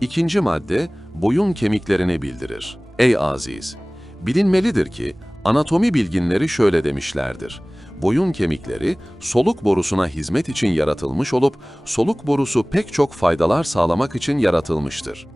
İkinci madde, boyun kemiklerini bildirir. Ey aziz! Bilinmelidir ki, anatomi bilginleri şöyle demişlerdir. Boyun kemikleri, soluk borusuna hizmet için yaratılmış olup, soluk borusu pek çok faydalar sağlamak için yaratılmıştır.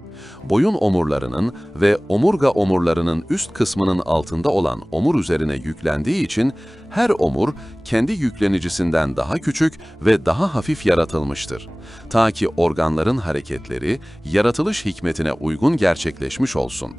Boyun omurlarının ve omurga omurlarının üst kısmının altında olan omur üzerine yüklendiği için her omur kendi yüklenicisinden daha küçük ve daha hafif yaratılmıştır. Ta ki organların hareketleri yaratılış hikmetine uygun gerçekleşmiş olsun.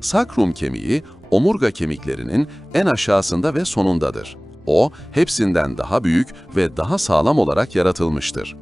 Sakrum kemiği omurga kemiklerinin en aşağısında ve sonundadır. O, hepsinden daha büyük ve daha sağlam olarak yaratılmıştır.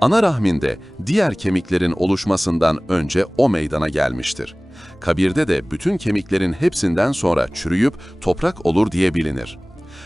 Ana rahminde diğer kemiklerin oluşmasından önce o meydana gelmiştir. Kabirde de bütün kemiklerin hepsinden sonra çürüyüp toprak olur diye bilinir.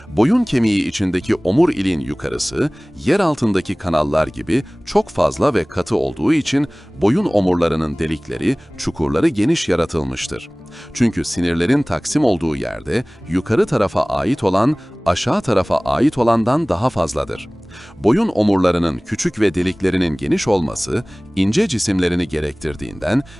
Boyun kemiği içindeki omur ilin yukarısı, yer altındaki kanallar gibi çok fazla ve katı olduğu için boyun omurlarının delikleri, çukurları geniş yaratılmıştır. Çünkü sinirlerin taksim olduğu yerde yukarı tarafa ait olan aşağı tarafa ait olandan daha fazladır. Boyun omurlarının küçük ve deliklerinin geniş olması, ince cisimlerini gerektirdiğinden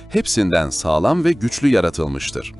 hepsinden sağlam ve güçlü yaratılmıştır.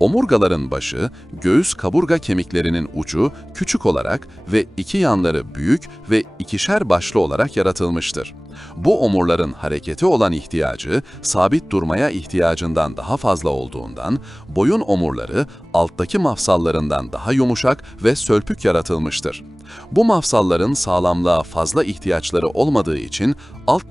Omurgaların başı, göğüs kaburga kemiklerinin ucu küçük olarak ve iki yanları büyük ve ikişer başlı olarak yaratılmıştır. Bu omurların harekete olan ihtiyacı, sabit durmaya ihtiyacından daha fazla olduğundan, boyun omurları alttaki mafsallarından daha yumuşak ve sölpük yaratılmıştır. Bu mafsalların sağlamlığa fazla ihtiyaçları olmadığı için alt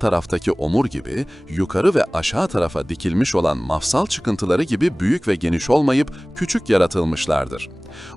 taraftaki omur gibi yukarı ve aşağı tarafa dikilmiş olan mafsal çıkıntıları gibi büyük ve geniş olmayıp küçük yaratılmışlardır.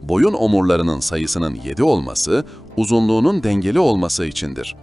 Boyun omurlarının sayısının 7 olması, uzunluğunun dengeli olması içindir.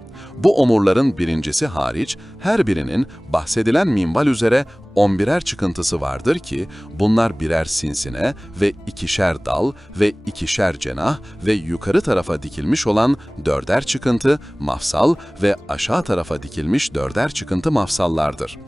Bu omurların birincisi hariç her birinin bahsedilen minval üzere 11'er çıkıntısı vardır ki bunlar birer sinsine ve ikişer dal ve ikişer cenah ve yukarı tarafa dikilmiş olan dörder çıkıntı, mafsal ve aşağı tarafa dikilmiş dörder çıkıntı mafsallardır.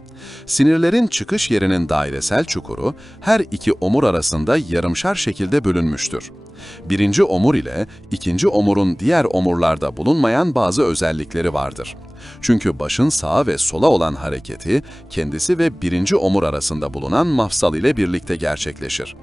Sinirlerin çıkış yerinin dairesel çukuru her iki omur arasında yarımşar şekilde bölünmüştür. Birinci omur ile ikinci omurun diğer omurlarda bulunmayan bazı özellikleri vardır. Çünkü başın sağa ve sola olan hareketi kendisi ve birinci omur arasında bulunan mafsal ile birlikte gerçekleşir.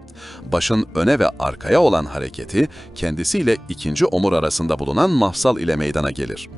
Başın öne ve arkaya olan hareketi kendisiyle ikinci omur arasında bulunan mafsal ile meydana gelir.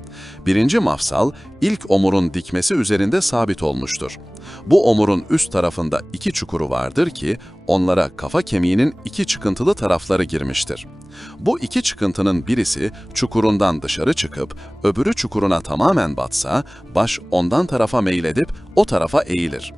Birinci mafsal ilk omurun dikmesi üzerinde sabit olmuştur. Bu omurun üst tarafında iki çukuru vardır ki onlara kafa kemiğinin iki çıkıntılı tarafları girmiştir. Bu iki çıkıntının birisi çukurundan dışarı çıkıp öbürü çukuruna tamamen batsa baş ondan tarafa meyledip o tarafa eğilir.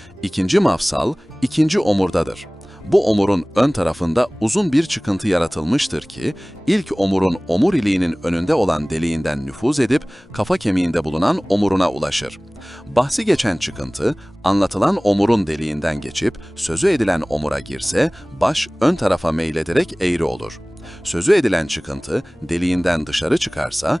İkinci mafsal ikinci omurdadır. Bu omurun ön tarafında uzun bir çıkıntı yaratılmıştır ki, ilk omurun omur iliğinin önünde olan deliğinden nüfuz edip kafa kemiğinde bulunan omuruna ulaşır. Bahsi geçen çıkıntı, anlatılan omurun deliğinden geçip sözü edilen omura girse, baş ön tarafa meylederek eğri olur. Sözü edilen çıkıntı deliğinden dışarı çıkarsa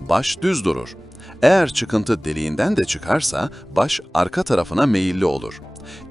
baş düz durur. Eğer çıkıntı deliğinden de çıkarsa baş arka tarafına meyilli olur.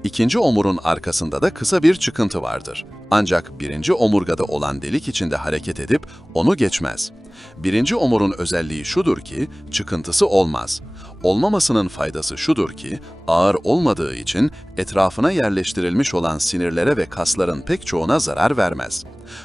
İkinci omurun arkasında da kısa bir çıkıntı vardır. Ancak birinci omurgada olan delik içinde hareket edip onu geçmez. Birinci omurun özelliği şudur ki çıkıntısı olmaz. Olmamasının faydası şudur ki ağır olmadığı için etrafına yerleştirilmiş olan sinirlere ve kasların pek çoğuna zarar vermez.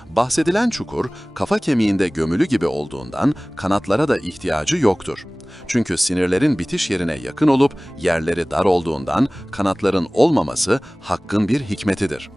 Bahsedilen çukur kafa kemiğinde gömülü gibi olduğundan kanatlara da ihtiyacı yoktur. Çünkü sinirlerin bitiş yerine yakın olup yerleri dar olduğundan kanatların olmaması hakkın bir hikmetidir.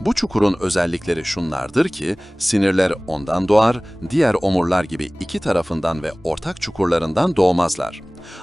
Bu çukurun özellikleri şunlardır ki, sinirler ondan doğar, diğer omurlar gibi iki tarafından ve ortak çukurlarından doğmazlar.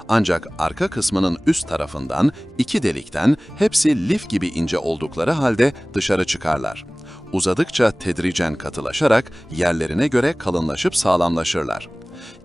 Ancak arka kısmının üst tarafından, iki delikten hepsi lif gibi ince oldukları halde dışarı çıkarlar. Uzadıkça tedricen katılaşarak yerlerine göre kalınlaşıp sağlamlaşırlar.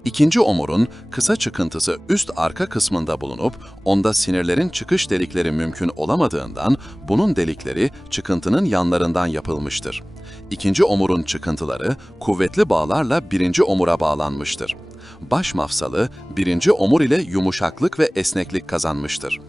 İkinci omurun kısa çıkıntısı üst arka kısmında bulunup onda sinirlerin çıkış delikleri mümkün olamadığından bunun delikleri çıkıntının yanlarından yapılmıştır. İkinci omurun çıkıntıları kuvvetli bağlarla birinci omura bağlanmıştır. Baş mafsalı birinci omur ile yumuşaklık ve esneklik kazanmıştır.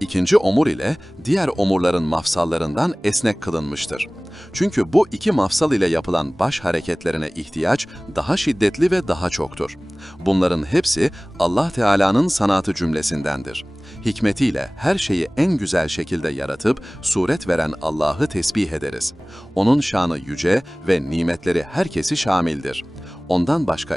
İkinci omur ile diğer omurların mafsallarından esnek kılınmıştır. Çünkü bu iki mafsal ile yapılan baş hareketlerine ihtiyaç daha şiddetli ve daha çoktur. Bunların hepsi Allah Teala'nın sanatı cümlesindendir. Hikmetiyle her şeyi en güzel şekilde yaratıp suret veren Allah'ı tesbih ederiz. Onun şanı yüce ve nimetleri herkesi şamildir. Ondan başka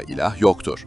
ilah yoktur.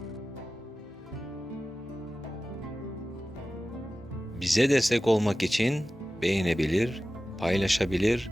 Bize destek olmak için beğenebilir, paylaşabilir,